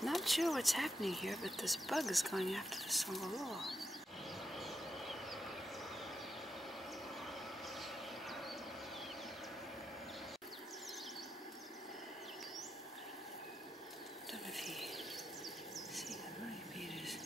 Not sure what's happening here, but this bug is going after the Songololo. Don't know if he see the millipede is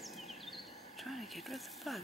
trying to get rid of the bug.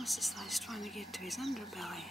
Almost as though he's trying to get to his underbelly.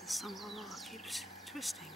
The Songololo keeps twisting.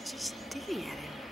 It's just digging at him.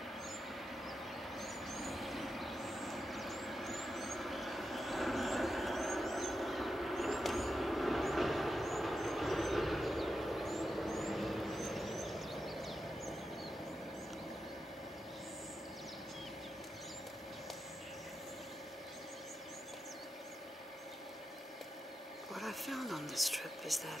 Found on this trip is that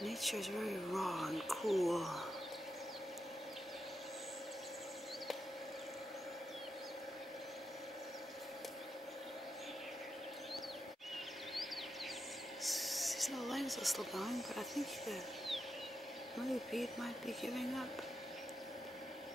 nature is very raw and cool. S- These little legs are still going, but I think the millipede might be giving up.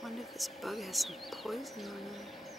Wonder if this bug has some poison on it.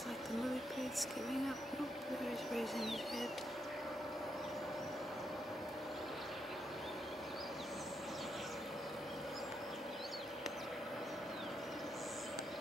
It's like the millipede's giving up. Nope, he's raising his head.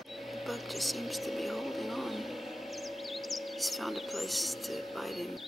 The bug just seems to be holding on. He's found a place to bite him.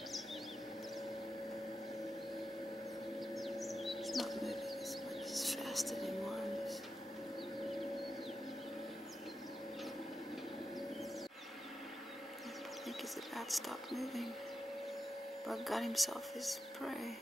He's not moving as much as fast anymore. and he's- I think he's stopped moving. Bug got himself his prey.